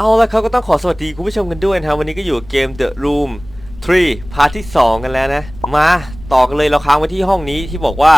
เอาละครับก็ต้องขอสวัสดีคุณผู้ชมกันด้วยนะวันนี้ก็อยู่กับเกม The Room 3พาร์ทที่ 2 กันแล้วนะ มาต่อกันเลยเราค้างไว้ที่ห้องนี้ที่บอกว่า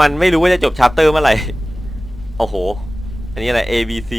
มันไม่รู้ว่าจะจบชาร์เตอร์เมื่อไหร่ โอ้โห อันนี้อะไร A B C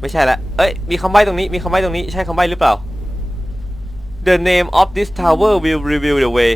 ไม่ใช่ละ เอ้ย มีคำใบ้ตรงนี้ มีคำใบ้ตรงนี้ ใช่คำใบ้หรือเปล่า The name of this tower will reveal the way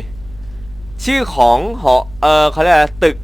ชื่อของหอ เออเขาเรียกอะไรตึก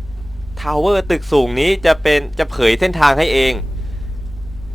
ทาวเวอร์ตึกสูงนี้จะเป็น จะเผยเส้นทางให้เอง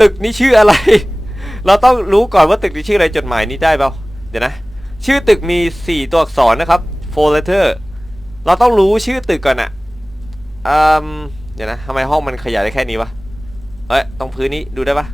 ตึกนี้ชื่ออะไร เราต้องรู้ก่อนว่าตึกนี้ชื่ออะไรจดหมายนี้ได้เปล่าเดี๋ยวนะ ชื่อตึกมี 4 ตัวอักษรนะครับ four letter เราต้องรู้ชื่อตึกก่อนอะอืมเดี๋ยวนะทำไมห้องมันขยายได้แค่นี้วะเอ้ยตรงพื้นนี้ดูได้ปะ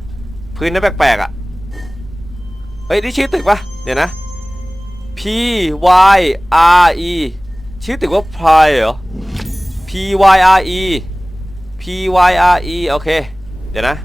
พื้นนั้นแปลกๆอะเฮ้ยนี่ชื่อตึกปะเดี๋ยวนะ P Y R E ชื่อตึกว่า p r i เหรอ P Y R E P Y R E โอเค เดี๋ยวนะ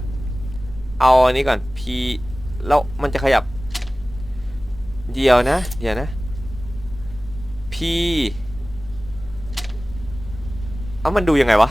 เอาอันนี้ก่อน P แล้วมันจะขยับ เดียวนะ เดี๋ยวนะ P เอามันดูยังไงวะ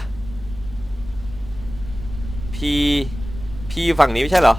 P P ฝั่งนี้ไม่ใช่เหรอ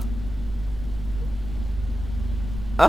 อะ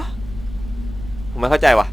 ผมไม่เข้าใจว่ะ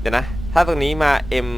เดี๋ยวนะ ถ้าตรงนี้มา M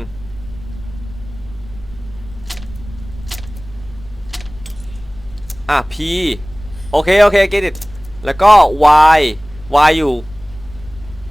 อะ P โอเค โอเค get it แล้วก็ Y Y อยู่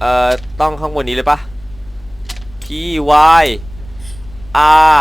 เอ่อ ต้องข้างบนนี้เลยปะ P Y R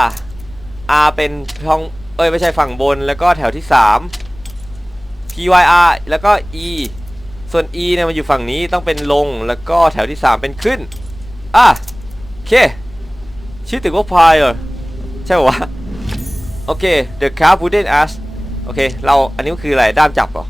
R เป็นช่อง เอ้ย ไม่ใช่ฝั่งบน แล้วก็แถวที่ 3 P Y R แล้วก็ E ส่วน E เนี่ยมันอยู่ฝั่งนี้ต้องเป็นลง แล้วก็แถวที่ 3 เป็นขึ้น อะโอเค ชื่อตึกว่าพายเหรอ ใช่ปะวะ โอเค The Car Wooden Ash โอเค เรา อันนี้ก็คืออะไร ด้ามจับเหรอ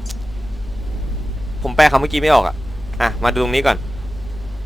ผมแปลคำเมื่อกี้ไม่ออกอะอะมาดูตรงนี้ก่อน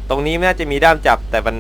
ตรงนี้น่าจะมีด้ามจับแต่มัน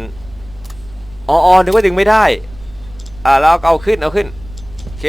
อ๋ออ๋อนึกว่าดึงไม่ได้ อ่าแล้วเอาขึ้นเอาขึ้นโอเค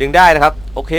ดึงได้นะครับ โอเค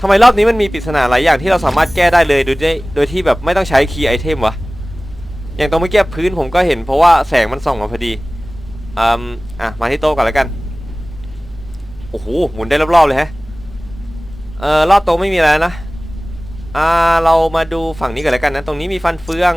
ทำไมรอบนี้มันมีปริศนาหลายอย่างที่เราสามารถแก้ได้เลยโดยโดยที่แบบไม่ต้องใช้คีย์ไอเทมวะอย่างตรงเมื่อกี้พื้นผมก็เห็นเพราะว่าแสงมันส่องมาพอดีอืมอะมาที่โต๊ะก่อนแล้วกันโอ้โหหมุนได้รอบๆเลยฮะเอ่อรอบโต๊ะไม่มีอะไรนะ อ่าเรามาดูฝั่งนี้กันแล้วกันนะ ตรงนี้มีฟันเฟือง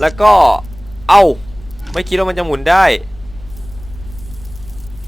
แล้วก็ เอ้า ไม่คิดว่ามันจะหมุนได้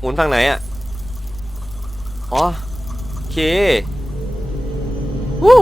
หมุนฝั่งไหนอะอ๋อ โอเควู้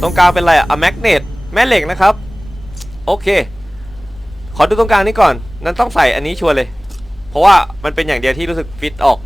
ตรงกลางเป็นอะไรอะอะแมกเนตแม่เหล็กนะครับ โอเค ขอดูตรงกลางนี้ก่อน นั้นต้องใส่อันนี้ชัวร์เลย เพราะว่ามันเป็นอย่างเดียวที่รู้สึกฟิตออก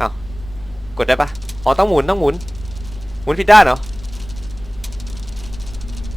อ้าวกดได้ปะอ๋อต้องหมุนต้องหมุน หมุนผิดด้านเหรอ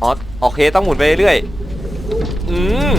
อ๋อโอเคต้องหมุนไปเรื่อยๆอืม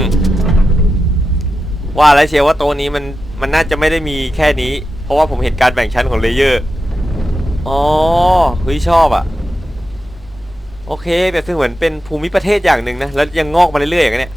ว่าแล้วเชียวว่าต๊ะนี้มันมันน่าจะไม่ได้มีแค่นี้ เพราะว่าผมเห็นการแบ่งชั้นของเลเยอร์อ๋อเฮ้ยชอบอะโอเคแบบเหมือนเป็นภูมิประเทศอย่างหนึ่งนะแล้วยังงอกมาเรื่อยๆอย่างเนี้ย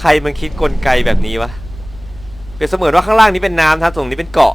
ใครมันคิดกลไกแบบนี้วะเปรียบเสมือนว่าข้างล่างนี้เป็นน้ำครับตรงนี้เป็นเกาะ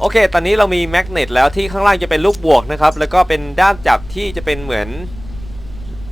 โอเค ตอนนี้เรามีแมกเนตแล้วที่ข้างล่างจะเป็นลูกบวกนะครับ แล้วก็เป็นด้ามจับที่จะเป็นเหมือน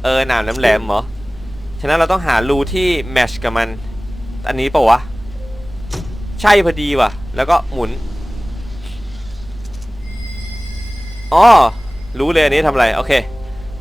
เออหนามแหลมๆเหรอ ฉะนั้นเราต้องหารูที่แมชกับมัน อันนี้ปะวะ ใช่พอดีว่ะ แล้วก็หมุนอ๋อรู้เลยอันนี้ทำอะไร โอเค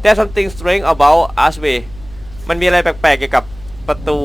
There's something strange about archway มันมีอะไรแปลกๆเกี่ยวกับประตู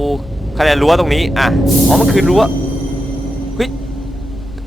คะแนนรั้วตรงนี้ อะ อ๋อ มันคือรั้วเฮ้ย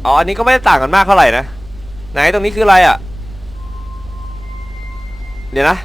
อ๋อ อันนี้ก็ไม่ได้ต่างกันมากเท่าไหร่นะ ไหนตรงนี้คืออะไรอะ เดี๋ยวนะ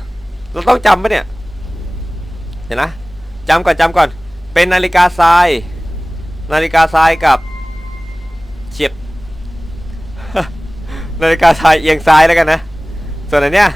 เราต้องจำปะเนี่ย เดี๋ยวนะจำก่อนจำก่อน เป็นนาฬิกาทราย นาฬิกาทรายกับเฉียบนาฬิกาทรายเอียงซ้ายแล้วกันนะ ส่วนอันเนี้ย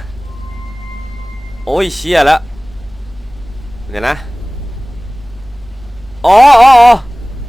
โอ้ยเชี่ยแล้วเดี๋ยวนะอ๋ออ๋ออ๋อ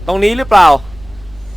ตรงนี้หรือเปล่า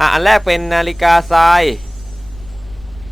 อะอันแรกเป็นนาฬิกาทราย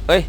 เฮ้ย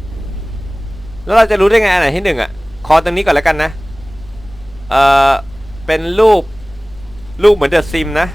แล้วเราจะรู้ได้ไงอันไหนที่หนึ่งอะคอตรงนี้ก่อนแล้วกันนะเอ่อ เป็นรูปรูปเหมือนเดอะซิมนะ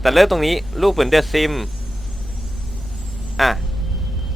แต่เริ่มตรงนี้รูปเหมือนเดอะซิมอะ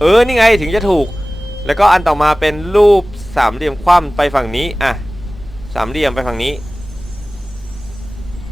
เออนี่ไงถึงจะถูก แล้วก็อันต่อมาเป็นรูปสามเหลี่ยมคว่ำไปฝั่งนี้อะสามเหลี่ยมไปฝั่งนี้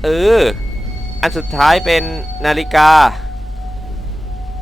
เออ อันสุดท้ายเป็นนาฬิกา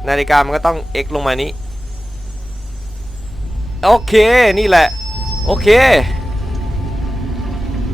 นาฬิกามันก็ต้อง x ลงมานี้ โอเค นี่แหละ โอเค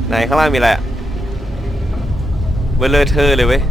ไหนข้างล่างมีอะไรอะ เบลอเธอเลยเว้ย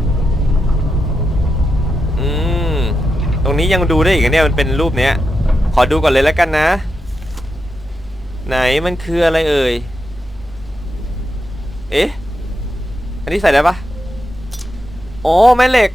อืม ตรงนี้ยังดูได้อีกเนี่ยมันเป็นรูปเนี้ย ขอดูก่อนเลยแล้วกันนะ ไหนมันคืออะไรเอ่ย เอ๊ะ อันนี้ใส่ได้ปะอ๋อแม่เหล็ก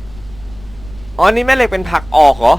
อ๋อนี่แม่เหล็กเป็นผลักออกเหรอ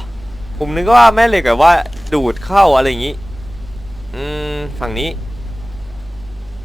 ผมนึกว่าแม่เหล็กแบบว่าดูดเข้าอะไรอย่างงี้ อืม ฝั่งนี้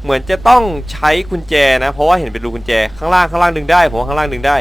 เหมือนจะต้องใช้กุญแจนะ เพราะว่าเห็นเป็นรูกุญแจข้างล่างข้างล่างดึงได้ผมว่าข้างล่างดึงได้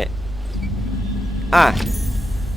อะ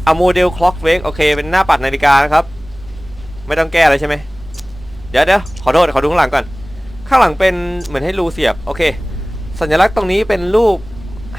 อะโมเดลคล็อกเวกโอเค เป็นหน้าปัดนาฬิกานะครับ ไม่ต้องแก้อะไรใช่ไหมเดี๋ยวเดี๋ยวขอโทษขอดูข้างหลังก่อน ข้างหลังเป็นเหมือนให้รูเสียบ โอเค สัญลักษณ์ตรงนี้เป็นรูป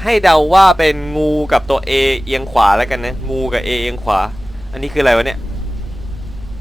ให้เดาว่าเป็นงูกับตัว A เอียงขวาแล้วกันนะ งูกับ A เอียงขวา อันนี้คืออะไรวะเนี่ย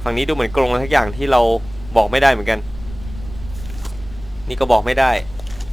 ฝั่งนี้ดูเหมือนกรงอะไรทุกอย่างที่เราบอกไม่ได้เหมือนกัน นี่ก็บอกไม่ได้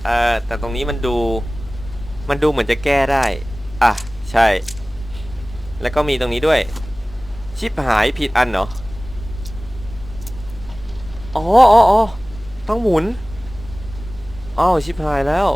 เอ่อแต่ตรงนี้มันดูมันดูเหมือนจะแก้ได้ อะ ใช่ แล้วก็มีตรงนี้ด้วย ชิปหายผิดอันเหรอ อ๋ออ๋ออ๋อต้องหมุนอ้าวชิปหายแล้ว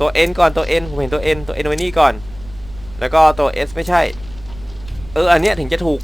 ตัว N ก่อนตัว N ผมเห็นตัว N ตัว N ไว้นี่ก่อน แล้วก็ตัว S ไม่ใช่ เออ อันเนี้ยถึงจะถูก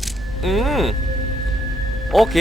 อืม โอเค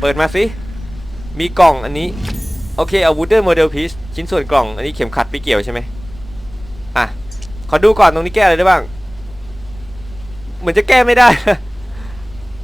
เปิดมาสิ มีกล่องอันนี้ โอเคเอา wooden model piece ชิ้นส่วนกล่อง อันนี้เข็มขัดไม่เกี่ยวใช่ไหมอะ ขอดูก่อนตรงนี้แก้อะไรได้บ้าง เหมือนจะแก้ไม่ได้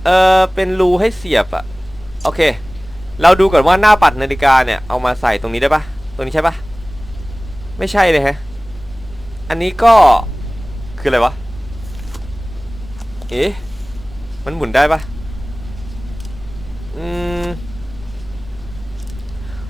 เออเป็นรูให้เสียบอะโอเค เราดูก่อนว่าหน้าปัดนาฬิกาเนี่ยเอามาใส่ตรงนี้ได้ปะตรงนี้ใช่ปะไม่ใช่เลยฮะ อันนี้ก็คืออะไรวะ เอ๊ะ มันหมุนได้ปะอืม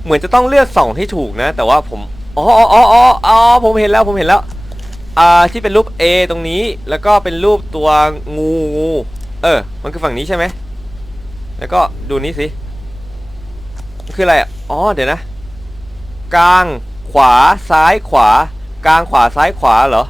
เหมือนจะต้องเลือกสองให้ถูกนะ แต่ว่าผมอ๋ออ๋ออ๋ออ๋อผมเห็นแล้วผมเห็นแล้วอ่าที่เป็นรูป A ตรงนี้แล้วก็เป็นรูปตัวงูงูเออ มันคือฝั่งนี้ใช่ไหมแล้วก็ดูนี้สิคืออะไรอ๋อเดี๋ยวนะ กลางขวาซ้ายขวา กลางขวาซ้ายขวาเหรอ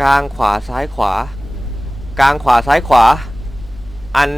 กลางขวาซ้ายขวา กลางขวาซ้ายขวา อัน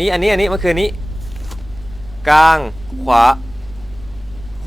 นี้อันนี้อันนี้มันคือนนี้ กลาง ขวา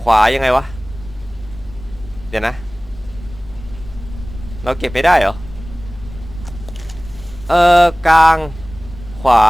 ขวายังไงวะ เดี๋ยวนะ เราเก็บไม่ได้เหรอ เออกลาง ขวา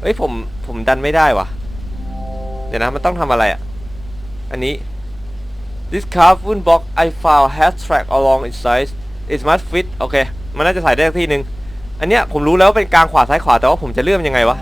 เอ้ย ผม ผมดันไม่ได้วะเดี๋ยวนะ มันต้องทำอะไรอะ อันนี้ this carbon box I found has track along its sides it must fit โอเค มันน่าจะใส่ได้ที่หนึ่งอันเนี้ยผมรู้แล้วเป็นกลางขวาซ้ายขวา แต่ว่าผมจะเลื่อมยังไงวะ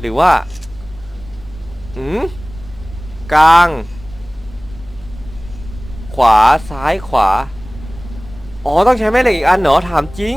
หรือว่า อืมกลาง ขวาซ้ายขวา อ๋อต้องใช้แม่เหล็กอีกอันเหรอถามจริง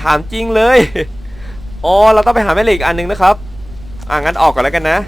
ถามจริงเลย อ๋อเราต้องไปหาแม่เหล็กอีกอันหนึงนะครับ อะงั้นออกก่อนแล้วกันนะ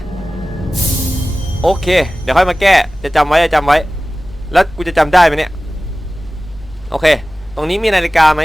โอเค เดี๋ยวค่อยมาแก้ จะจำไว้จะจำไว้ แล้วกูจะจำได้ไหมเนี่ย โอเค ตรงนี้มีนาฬิกาไหม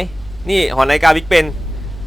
นี่หอนาฬิกาบิ๊กเป็น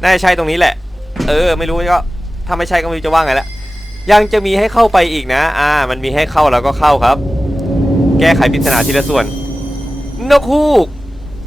น่าจะใช่ตรงนี้แหละ เออ ไม่รู้ก็ ถ้าไม่ใช่ก็ไม่รู้จะว่าไงละ ยังจะมีให้เข้าไปอีกนะ อ่า มันมีให้เข้าแล้วก็เข้าครับ แก้ไขปริศนาทีละส่วน นกฮูก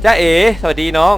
จ้าเอ๋สวัสดีน้อง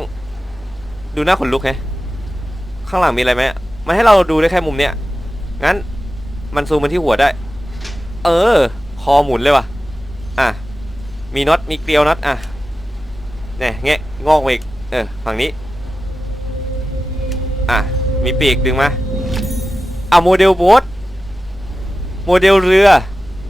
ดูหน้าขนลุกไงข้างหลังมีอะไรไหมมันให้เราดูได้แค่มุมเนี้ย งั้น มันซูมมันที่หัวได้ เออ คอหมุนเลยว่ะ อะ มีน็อต มีเกลียวน็อต อะเนี่ยแงะงอกอีก เออ ฝั่งนี้ อะ มีปีกดึงมาอะโมเดลโบ๊ท โมเดลเรือ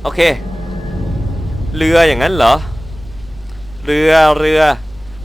โอเค เรืออย่างนั้นเหรอ เรือเรือ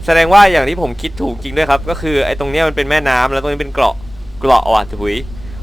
แสดงว่าอย่างที่ผมคิดถูกจริงด้วยครับ ก็คือไอ้ตรงเนี้ยมันเป็นแม่น้ำแล้วตรงนี้เป็นเกาะ เกาะว่ะถุย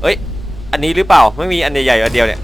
เอ้ย อันนี้หรือเปล่า ไม่มีอันใหญ่ๆอันเดียวเนี่ย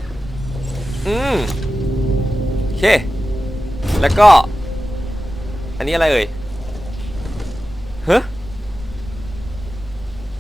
อืมโอเค แล้วก็ อันนี้อะไรเอ่ยเฮ้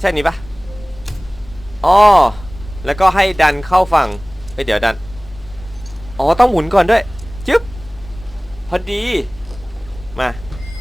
ใช่นี้ปะอ๋อแล้วก็ให้ดันเข้าฝั่ง เฮ้ยเดี๋ยวดัน อ๋อต้องหมุนก่อนด้วย จึ๊บ พอดี มา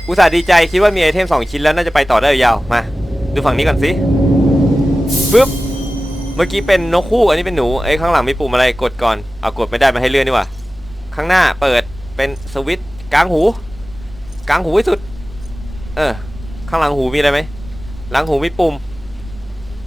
อุตส่าห์ดีใจคิดว่ามีไอเทม2ชิ้นแล้วน่าจะไปต่อได้ยาว มา ดูฝั่งนี้ก่อนสิปึ๊บ เมื่อกี้เป็นนกคู่ อันนี้เป็นหนู ไอ้ยข้างหลังมีปุ่มอะไรกดก่อน เอากดไม่ได้มาให้เลื่อนดีกว่า ข้างหน้าเปิดเป็นสวิตช์กลางหู กลางหูที่สุด เออ ข้างหลังหูมีอะไรไหม หลังหูมีปุ่ม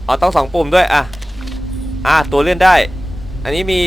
อ๋อต้องสองปุ่มด้วย อะ อะตัวเลื่อนได้ อันนี้มี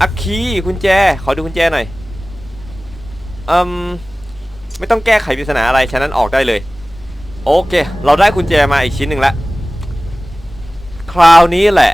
อัคคีกุญแจ ขอดูกุญแจหน่อยอืมไม่ต้องแก้ไขปริศนาอะไรฉะนั้นออกได้เลย โอเค เราได้กุญแจมาอีกชิ้นหนึ่งล้วคราวนี้แหละ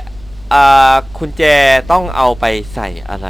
อ่ากุญแจต้องเอาไปใส่อะไร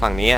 ฝั่งนี้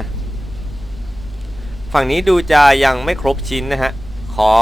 ฝั่งนี้ดูจะยังไม่ครบชิ้นนะฮะ ขอ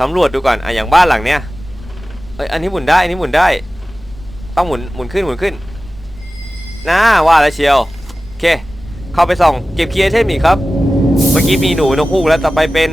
สำรวจดูก่อนอะอย่างบ้านหลังเนี้ยเอ้ยอันนี้หมุนได้ อันนี้หมุนได้ ต้องหมุนหมุนขึ้นหมุนขึ้น น่าว่าแล้วเชียว โอเค เข้าไปส่อง เก็บเคียร์เทมอีกครับ เมื่อกี้มีหนูนกฮูกแล้วต่อไปเป็น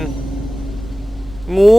งู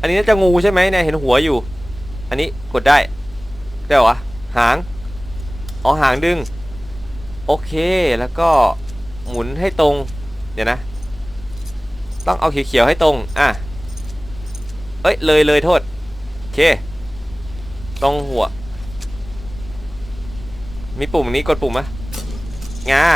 อันนี้น่าจะงูใช่ไหมเนี่ยเห็นหัวอยู่ อันนี้กดได้ ได้เหรอหางอ๋อหางดึง โอเคแล้วก็หมุนให้ตรง เดี๋ยวนะ ต้องเอาเขียวๆให้ตรง อะ เอ้ยเลยเลยโทษ โอเค ตรงหัว มีปุ่มนี้กดปุ่มไหมงา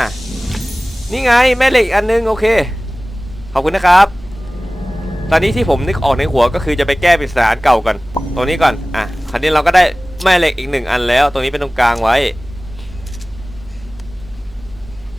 นี่ไงแม่เหล็กอันนึงโอเค ขอบคุณนะครับ ตอนนี้ที่ผมนึกออกในหัวก็คือจะไปแก้ปริศนาเก่าก่อน ตรงนี้ก่อน อะ คราวนี้เราก็ได้แม่เหล็กอีกหนึ่งอันแล้ว ตรงนี้เป็นตรงกลางไว้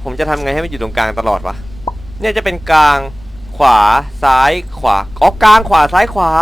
ผมจะทำไงให้มันอยู่ตรงกลางตลอดวะ เนี่ยจะเป็นกลางขวาซ้ายขวา อ๋อกลางขวาซ้ายขวา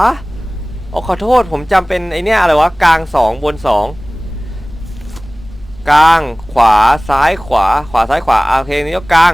อ๋อขอโทษผมจำเป็นไอเนี้ยอะไรวะกลางสองบนสอง กลางขวาซ้ายขวา ขวาซ้ายขวาโอเคนี่ก็กลาง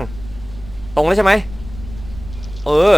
ตรงแล้วใช่ไหมเออ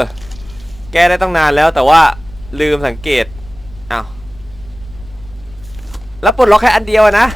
แก้ได้ตั้งนานแล้วแต่ว่าลืมสังเกตอ้าวแล้วปลดล็อกแค่อันเดียวนะ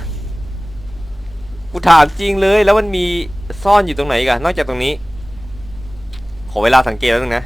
กูถามจริงเลยแล้วมันมีซ่อนอยู่ตรงไหนกันนอกจากตรงนี้ ขอเวลาสังเกตแล้วนึงนะ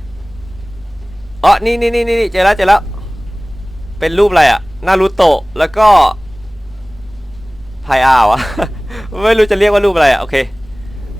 อ๋อนี่นี่นี่นี่เจอแล้วเจอแล้วเป็นรูปอะไรอะนารูโตะแล้วก็ พายอาวะ ไม่รู้จะเรียกว่ารูปอะไรอะโอเค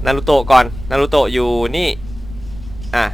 นารูโตะก่อน นารูโตะอยู่นี่ อะ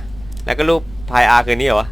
แล้วก็รูปพายอาคือนี่เหรอ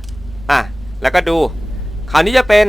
อะ แล้วก็ดู คราวนี้จะเป็น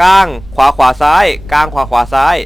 กลางขวาขวาซ้าย กลางขวาขวาซ้าย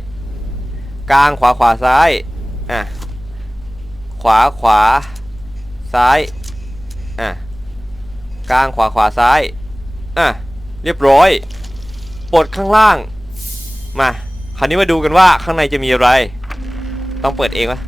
กลางขวาขวาซ้าย อะ ขวาขวาซ้าย อะ กลางขวาขวาซ้าย อะ เรียบร้อย ปลดข้างล่าง มา คราวนี้มาดูกันว่าข้างในจะมีอะไร ต้องเปิดเองวะ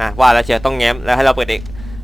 อะว่าแล้วเชียวต้องแง้มแล้วให้เราเปิดเอง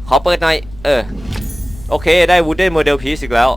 ขอเปิดหน่อย เออ โอเคได้ wooden model piece อีกแล้ว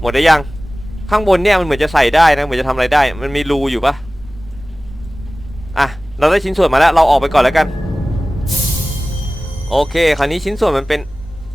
หมดได้ยัง ข้างบนเนี่ยมันเหมือนจะใส่ได้นะ เหมือนจะทำอะไรได้ มันมีรูอยู่ปะอะ เราได้ชิ้นส่วนมาแล้ว เราออกไปก่อนแล้วกัน โอเค คราวนี้ชิ้นส่วนมันเป็น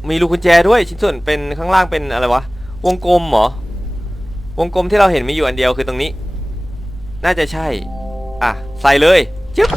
มีรูกุญแจด้วย ชิ้นส่วนเป็นข้างล่างเป็นอะไรวะ วงกลมเหรอ วงกลมที่เราเห็นมีอยู่อันเดียวคือตรงนี้ น่าจะใช่ อะใส่เลยจึ๊บ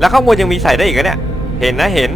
แล้วข้างบนยังมีใส่ได้อีกนะเนี่ยเห็นนะเห็น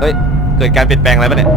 เฮ้ยเกิดการเปลี่ยนแปลงอะไรปะเนี่ย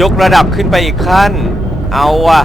ยกระดับขึ้นไปอีกขั้น เอาวะ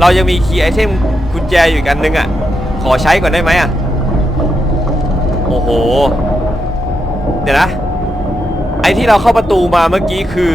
เรายังมีคีย์ไอเทมกุญแจอยู่อีกอันนึงอะขอใช้ก่อนได้ไหมอะโอ้โห เดี๋ยวนะ ไอที่เราเข้าประตูมาเมื่อกี้คือ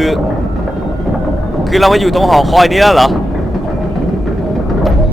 คือเรามาอยู่ตรงหอคอยนี้แล้วเหรอ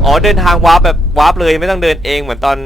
อ๋อเดินทางวาร์ปแบบวาร์ปเลยไม่ต้องเดินเองเหมือนตอน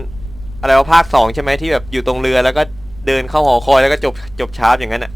อะไรว่าภาคสองใช่ไหมที่แบบอยู่ตรงเรือแล้วก็เดินเข้าหอคอยแล้วก็จบจบชาร์ปอย่างนั้นอะ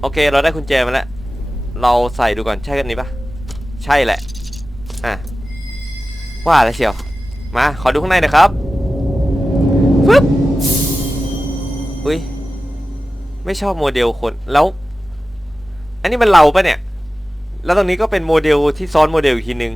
โอเค เราได้กุญแจมาแล้ว เราใส่ดูก่อนใช่กันนี้ปะใช่แหละ อะ ว่าแล้วเชียว มา ขอดูข้างในนะครับฟึ๊บอุ้ย ไม่ชอบโมเดลคน แล้ว อันนี้มันเราปะเนี่ย แล้วตรงนี้ก็เป็นโมเดลที่ซ้อนโมเดลอีกทีนึง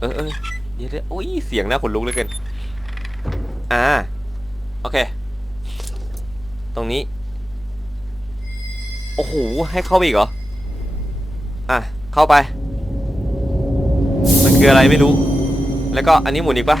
เออเออเดี๋ยวเดี๋ยวอุ้ยเสียงน่าขนลุกเหลยเกินอ่าโอเค ตรงนี้ โอ้โหให้เข้าไปอีกเหรอ อะ เข้าไป มันคืออะไรไม่รู้ แล้วก็อันนี้หมุนอีกปะ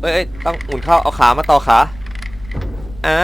เอ้ยเอ้ยต้องหมุนเข้าเอาขามาต่อขา อ่า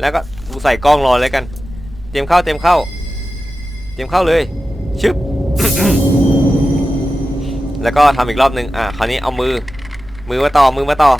แล้วก็กูใส่กล้องรอเลยกัน เตรียมเข้าเตรียมเข้า เตรียมเข้าเลย ชึบ แล้วก็ทำอีกรอบหนึ่งอะคราวนี้เอามือ มือมาต่อมือมาต่อ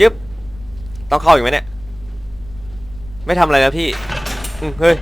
จึ๊บต้องเข้าอีกไหมเนี่ย ไม่ทำอะไรแล้วพี่อืมเฮ้ย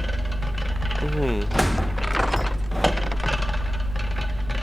อื้อหือ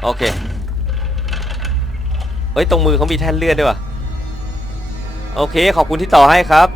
โอเคเฮ้ยตรงมือเขามีแท่นเลือนด้วยวะโอเค ขอบคุณที่ต่อให้ครับ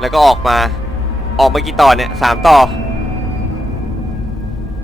แล้วก็ออกมา ออกมากี่ต่อเนี่ยสามต่อ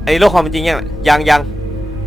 ไอ้โลกความจริงยังยังยัง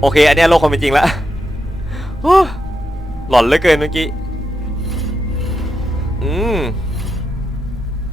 โอเค อันเนี้ยโลกความเป็นจริงแล้วโอ้หลอนเหลือเกินเมื่อกี้ อืม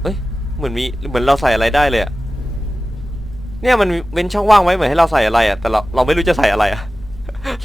เอ้ย เหมือนมี เหมือนเราใส่อะไรได้เลยอะเนี่ยมันเว้นช่องว่างไว้เหมือนให้เราใส่อะไรอะแต่เราเราไม่รู้จะใส่อะไรอะ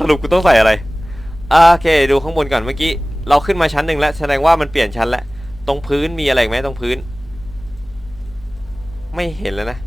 สรุปกูต้องใส่อะไรอ่าโอเค ดูข้างบนก่อนเมื่อกี้ เราขึ้นมาชั้นหนึ่งแล้ว แสดงว่ามันเปลี่ยนชั้นแล้ว ตรงพื้นมีอะไรอีกไหมตรงพื้น ไม่เห็นแล้วนะ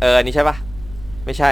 เออ อันนี้ใช่ปะไม่ใช่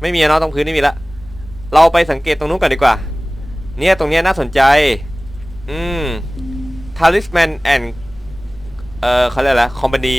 ไม่มีอะเนาะตรงพื้นไม่มีละ เราไปสังเกตตรงนู้นก่อนดีกว่า เนี่ยตรงเนี้ยน่าสนใจ อืม talisman and เอ่อเขาเรียกอะไรคอมพานี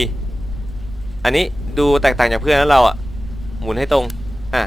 อันนี้ดูแตกต่างจากเพื่อนแล้วเราอะหมุนให้ตรง อะ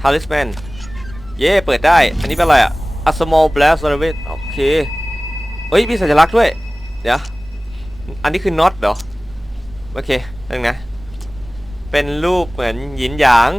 talisman เย่เปิดได้ อันนี้เป็นอะไรอะ a small blast of it โอเค เฮ้ย มีสัญลักษณ์ด้วย เดี๋ยว อันนี้คือ not เหรอ โอเคนึงนะ เป็นรูปเหมือนหยินหยาง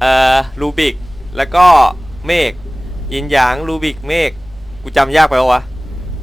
เอ่อรูบิกแล้วก็เมฆยินหยางรูบิกเมฆกูจำยากไปวะ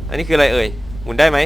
อันนี้คืออะไรเอ่ยหมุนได้ไหม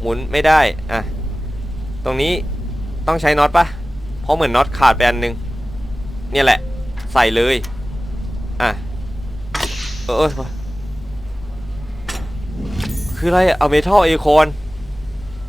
หมุนไม่ได้อะตรงนี้ต้องใช้น็อตปะเพราะเหมือนน็อตขาดไปอันหนึงเนี่ยแหละ ใส่เลยอะเออคืออะไรอะเอาเมทัลเอคอน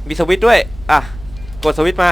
มีสวิตด้วย อะ กดสวิตมา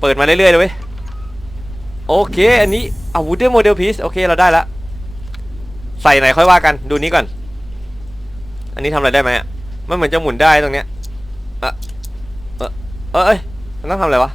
เปิดมาเรื่อยๆเลยเว้ย โอเค อันนี้อาวุธด้วยโมเดลพีซโอเคเราได้ละ ใส่ไหนค่อยว่ากันดูนี้ก่อน อันนี้ทำอะไรได้ไหมอะมันเหมือนจะหมุนได้ตรงเนี้ยอะเออเออเอ้ยมันต้องทำอะไรวะ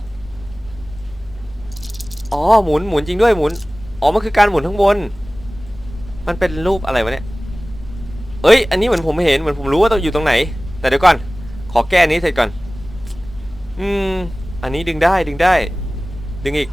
อ๋อหมุนหมุนจริงด้วยหมุนอ๋อมันคือการหมุนข้างบน มันเป็นรูปอะไรวะเนี่ยเอ้ย อันนี้เหมือนผมเห็นเหมือนผมรู้ว่าต้องอยู่ตรงไหน แต่เดี๋ยวก่อน ขอแก้อันนี้เสร็จก่อน อืม อันนี้ดึงได้ดึงได้ ดึงอีก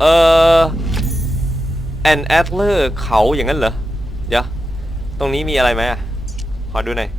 เอ่อ an antler เขาอย่างนั้นเหรอ เดี๋ยว ตรงนี้มีอะไรไหมอะ ขอดูหน่อย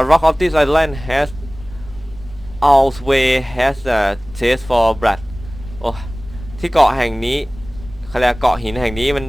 A rock of this island has always has a taste for blood โอ้ที่เกาะแห่งนี้เขาเรียกเกาะหินแห่งนี้มัน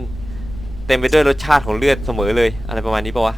เต็มไปด้วยรสชาติของเลือดเสมอเลย อะไรประมาณนี้ปะวะ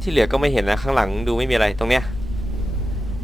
ที่เหลือก็ไม่เห็นนะ ข้างหลังดูไม่มีอะไรตรงเนี้ย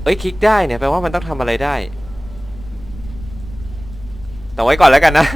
เอ้ยคลิกได้เนี่ยแปลว่ามันต้องทำอะไรได้ แต่ไว้ก่อนแล้วกันนะ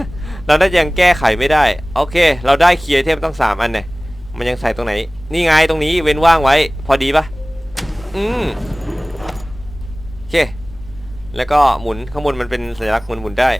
เราน่ายังแก้ไขไม่ได้ โอเค เราได้เคลียร์เทมต้องสามอันเนี่ย มันยังใส่ตรงไหน นี่ไงตรงนี้เว้นว่างไว้ พอดีปะอืมโอเค แล้วก็หมุนข้างบนมันเป็นสัญลักษณ์หมุนหมุนได้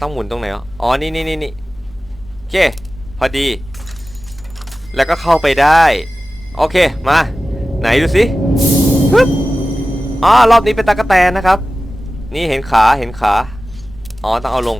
ต้องหมุนตรงไหนอ๋อ นี่นี่นี่นี่โอเค พอดี แล้วก็เข้าไปได้ โอเค มา ไหนดูสิอ๋อรอบนี้เป็นตะกแตนนะครับ นี่เห็นขา เห็นขา อ๋อต้องเอาลง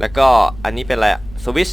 แล้วก็อันนี้เป็นอะไรอะสวิช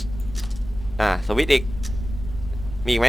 อ่าสวิชอีก มีอีกไหม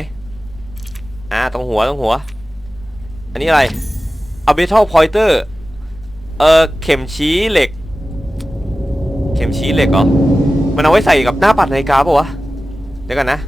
อ่าตรงหัวตรงหัว อันนี้อะไร a b e t a l pointer เออเข็มชี้เหล็ก เข็มชี้เหล็กเหรอ มันเอาไว้ใส่กับหน้าปัดนาฬิกาปะวะ เดี๋ยวกันนะ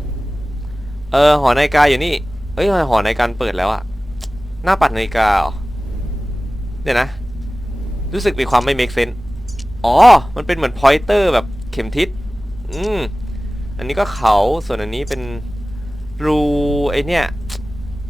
เออหอนาฬิกาอยู่นี่ เอ้ยหอนาฬิกาเปิดแล้วอะหน้าปัดนาฬิกาเหรอเดี๋ยวนะ รู้สึกมีความไม่ make sense อ๋อ มันเป็นเหมือน pointer แบบเข็มทิศ อืม อันนี้ก็เขา ส่วนอันนี้เป็นรูไอเนี่ย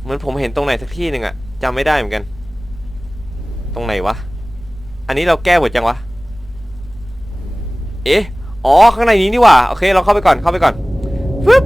เหมือนผมเห็นตรงไหนสักที่หนึ่งอะจำไม่ได้เหมือนกัน ตรงไหนวะ อันนี้เราแก้หมดยังวะ เอ๊ะ อ๋อ ข้างในนี้นี่ว่า โอเค เราเข้าไปก่อน เข้าไปก่อนฟึบ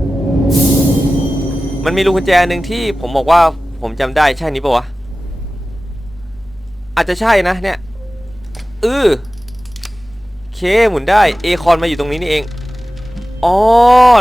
มันมีรูกุญแจหนึ่งที่ผมบอกว่าผมจำได้ใช่นี้ปะวะ อาจจะใช่นะเนี่ย อือ เคหมุนได้เอคอนมาอยู่ตรงนี้นี่เองอ๋อ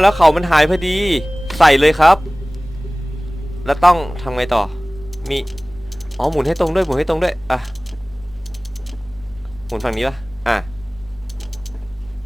แล้วเขามันหายพอดีใส่เลยครับ แล้วต้องทำไงต่อ มีอ๋อหมุนให้ตรงด้วยหมุนให้ตรงด้วยอะหมุนฝั่งนี้ปะอะ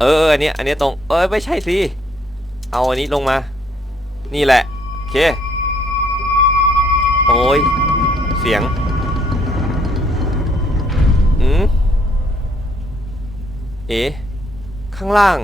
เอออันนี้อันนี้ตรงเออไม่ใช่สิเอาอันนี้ลงมา นี่แหละโอเคโอ้ยเสียงอืม เอ๊ข้างล่าง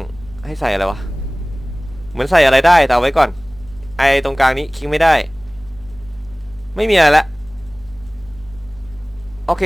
ให้ใส่อะไรวะ เหมือนใส่อะไรได้แต่เอาไว้ก่อน ไอตรงกลางนี้คลิกไม่ได้ ไม่มีอะไรละโอเค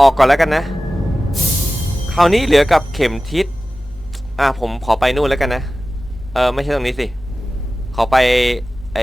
ออกก่อนแล้วกันนะ คราวนี้เหลือกับเข็มทิศ อะผมขอไปนู่นแล้วกันนะ เออไม่ใช่ตรงนี้สิ ขอไปไอ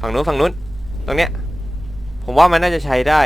ฝั่งนู้นฝั่งนู้น ตรงเนี้ย ผมว่ามันน่าจะใช้ได้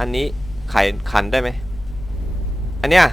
อันนี้ไขขันได้ไหม อันเนี้ย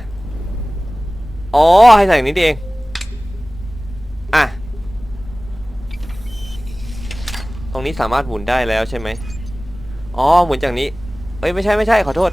อ๋อให้ใส่อย่างนี้เองอะตรงนี้สามารถหมุนได้แล้วใช่ไหมอ๋อหมุนจากนี้ เอ้ยไม่ใช่ไม่ใช่ขอโทษ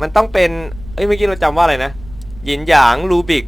มันต้องเป็น เอ้ยเมื่อกี้เราจำว่าอะไรนะหยินหยางรูบิก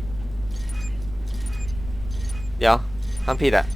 เดี๋ยวทำผิดอะ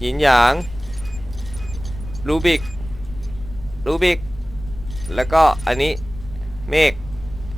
หยินหยางรูบิกรูบิก แล้วก็อันนี้เมฆ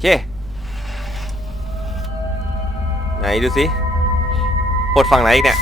เค ไหนดูสิปลดฝั่งไหนอีกเนี่ย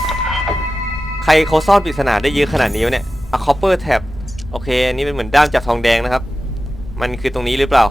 ใครเขาซ่อนปริศนาได้เยอะขนาดนี้วะเนี่ย a copper tab โอเค อันนี้เป็นเหมือนด้ามจับทองแดงนะครับ มันคือตรงนี้หรือเปล่า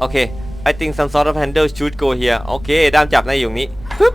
โอเค I think some sort of handle should go here โอเค ด้ามจับน่าอยู่ตรงนี้ปึ๊บ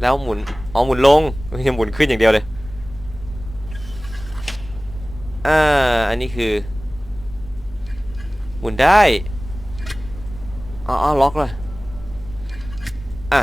แล้วหมุน อ๋อ หมุนลงไม่ใช่หมุนขึ้นอย่างเดียวเลย อ่า อันนี้คือ หมุนได้ อ๋อล็อกเลยอะ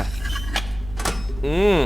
อืม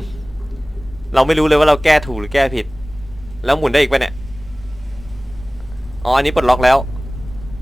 เราไม่รู้เลยว่าเราแก้ถูกหรือแก้ผิด แล้วหมุนได้อีกไปะเนี่ยอ๋ออันนี้ปลดล็อกแล้ว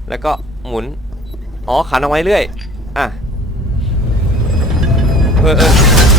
แล้วก็หมุนอ๋อขันเอาไว้เรื่อยอะเออเออ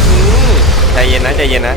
อืมใจเย็นนะใจเย็นนะ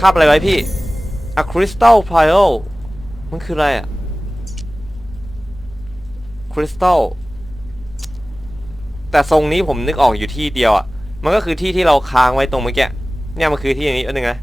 คาบอะไรไว้พี่ A crystal pile มันคืออะไรอะคริสตัล แต่ทรงนี้ผมนึกออกอยู่ที่เดียวอะ่ะ มันก็คือที่ที่เราค้างไว้ตรงเมื่อกี้ เนี่ยมันคือที่อย่างนี้อันหนึ่งนะ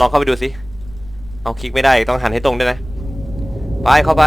ลองเข้าไปดูสิ เอาคลิกไม่ได้ต้องหันให้ตรงด้วยนะ ไปเข้าไป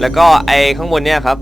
แล้วก็ไอข้างบนเนี่ยครับ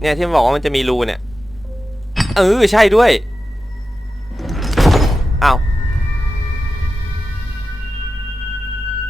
เนี่ยที่มันบอกว่ามันจะมีรูเนี่ย เออใช่ด้วย อ้าว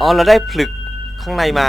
อ๋อเราได้ผลึกข้างในมา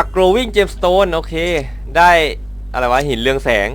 A growing gemstone โอเค ได้ อะไรวะหินเรืองแสง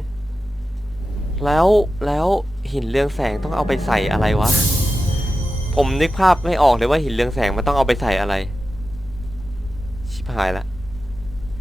แล้วแล้วหินเรืองแสงต้องเอาไปใส่อะไรวะ ผมนึกภาพไม่ออกเลยว่าหินเรืองแสงมันต้องเอาไปใส่อะไร ชิบหายละ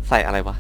ใส่อะไรวะ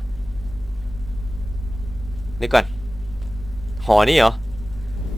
นี่ก่อน หอนี่เหรอ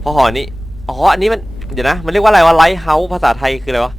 พราะหอนี่อ๋ออันนี้มันเดี๋ยวนะ มันเรียกว่าอะไรวะไลท์เฮาส์ภาษาไทยคืออะไรวะ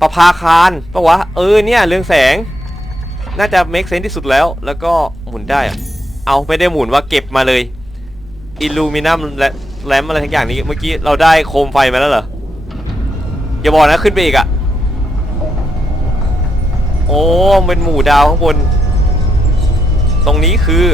ประภาคารปะวะ เออเนี่ยเรืองแสง น่าจะ make sense ที่สุดแล้ว แล้วก็หมุนได้อะ เอาไม่ได้หมุนว่าเก็บมาเลยอิลูมินัมและแลมอะไรทั้งอย่างนี้เมื่อกี้เราได้โคมไฟมาแล้วเหรออย่าบอกนะขึ้นไปอีกอะโอ้เป็นหมู่ดาวข้างบน ตรงนี้คือ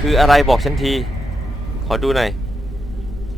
คืออะไรบอกฉันที ขอดูหน่อย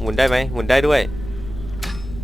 หมุนได้ไหมหมุนได้ด้วย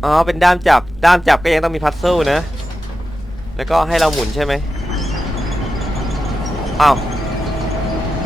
อ๋อเป็นด้ามจับด้ามจับก็ยังต้องมีพัซเซิลนะ แล้วก็ให้เราหมุนใช่ไหมอ้าว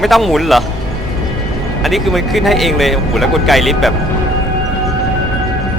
ไม่ต้องหมุนเหรอ อันนี้คือมันขึ้นให้เองเลยโอ้โหแล้วกลไกลิฟต์แบบ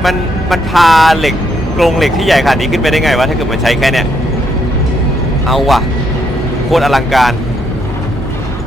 มันมันพาเหล็กกรงเหล็กที่ใหญ่ขนาดนี้ขึ้นไปได้ไงวะถ้าเกิดมันใช้แค่เนี้ยเอาว่ะโคตรอลังการ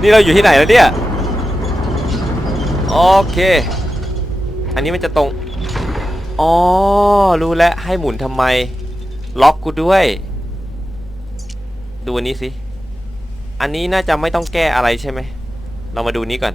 นี่เราอยู่ที่ไหนแล้วเนี่ยโอเค อันนี้มันจะตรงอ๋อรู้แล้วให้หมุนทำไม ล็อกกูด้วย ดูอันนี้สิ อันนี้น่าจะไม่ต้องแก้อะไรใช่ไหม เรามาดูนี้ก่อน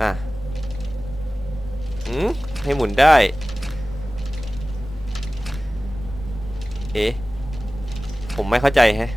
อะอืมให้หมุนได้ เอ๊ะ ผมไม่เข้าใจแฮะ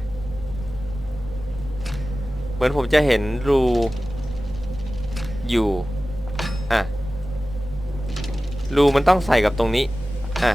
เหมือนผมจะเห็นรูอยู่ อะ รูมันต้องใส่กับตรงนี้ อะ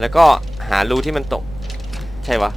แล้วก็หารูที่มันตก ใช่ปะ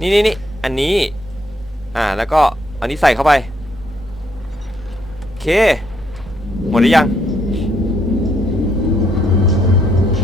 นี่นี่นี่อันนี้ อ่า แล้วก็อันนี้ใส่เข้าไป เค หมดหรือยัง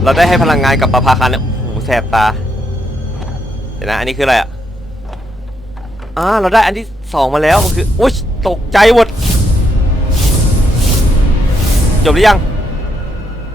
เราได้ให้พลังงานกับประภาคารแล้วโอ้โหแสบตา เดี๋ยวนะ อันนี้คืออะไรอะอ่าเราได้อันที่สองมาแล้วมันคืออุ๊ยตกใจหมด จบหรือยัง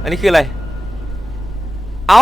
อันนี้คืออะไร เอา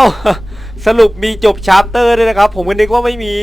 สรุปมีจบชาร์เตอร์ด้วยนะครับ ผมก็นึกว่าไม่มี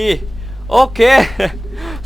โอเค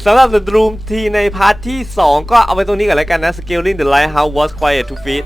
สำหรับ The Room ทีในพาร์ทที่ 2 ก็เอาไว้ตรงนี้ก่อนแล้วกันนะ Scaling the Lighthouse was Quiet To feat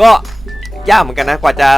ก็ยากเหมือนกันนะกว่าจะ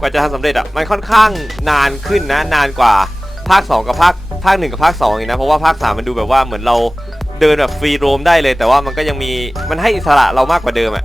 กว่าจะทำสำเร็จอะมันค่อนข้างนานขึ้นนะ นานกว่าภาค 2 กับภาคภาค 1 กับภาค2อีกนะเพราะว่าภาค 3 มันดูแบบว่าเหมือนเราเดินแบบฟรีโรมได้เลย แต่ว่ามันก็ยังมีมันให้อิสระเรามากกว่าเดิมอะ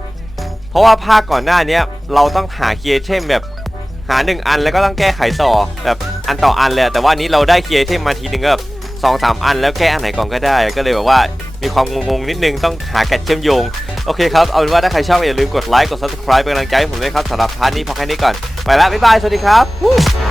เพราะว่าภาคก่อนหน้านี้เราต้องหาคีย์เทมแบบหาหนึ่งอันแล้วก็ต้องแก้ไขต่อแบบอันต่ออันเลยแต่ว่านี้เราได้คีย์เทมมาทีหนึ่งก็แบบ สองสามอันแล้วแก้อันไหนก่อนก็ได้ ก็เลยแบบว่ามีความงงๆนิดนึงต้องหาแกะเชื่อมโยง โอเคครับ เอาเป็นว่าถ้าใครชอบอย่าลืมกดไลค์กด subscribe เป็นกำลังใจให้ผมด้วยครับสำหรับพาร์ทนี้พอแค่นี้ก่อน ไปแล้วบ๊ายบาย สวัสดีครับ